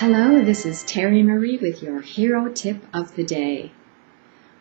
Hello, this is Terri Marie with your hero tip of the day.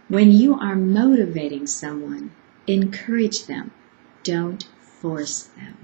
When you are motivating someone, encourage them, don't force them.